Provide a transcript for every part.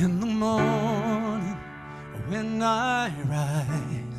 In the morning when I rise,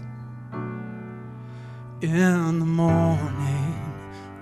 in the morning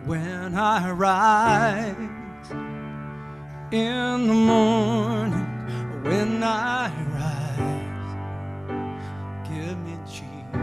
when I rise, in the morning when I rise, give me Jesus,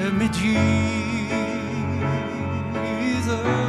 give me Jesus.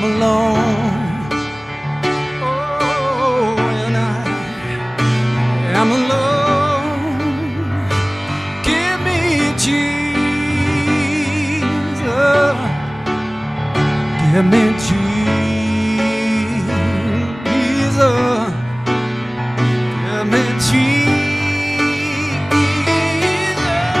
I am alone,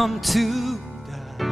come to die,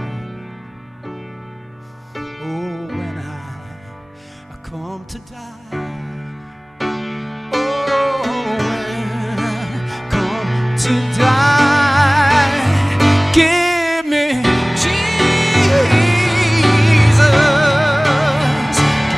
oh, when I, come to die, oh, when I come to die, give me Jesus,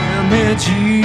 give me Jesus.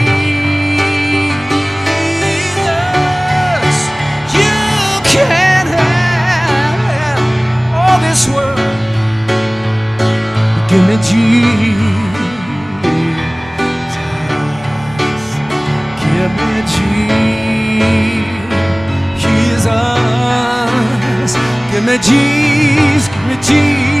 Give me Jesus. Give me Jesus.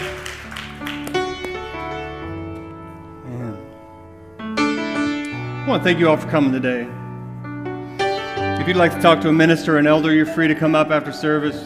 I want to thank you all for coming today. If you'd like to talk to a minister or an elder, you're free to come up after service.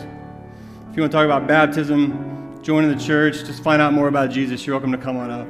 If you want to talk about baptism, joining the church, just find out more about Jesus, you're welcome to come on up.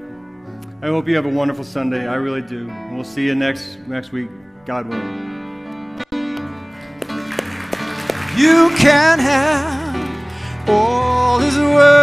I hope you have a wonderful Sunday. I really do. We'll see you next next week, God willing. You can have all this world.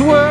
World.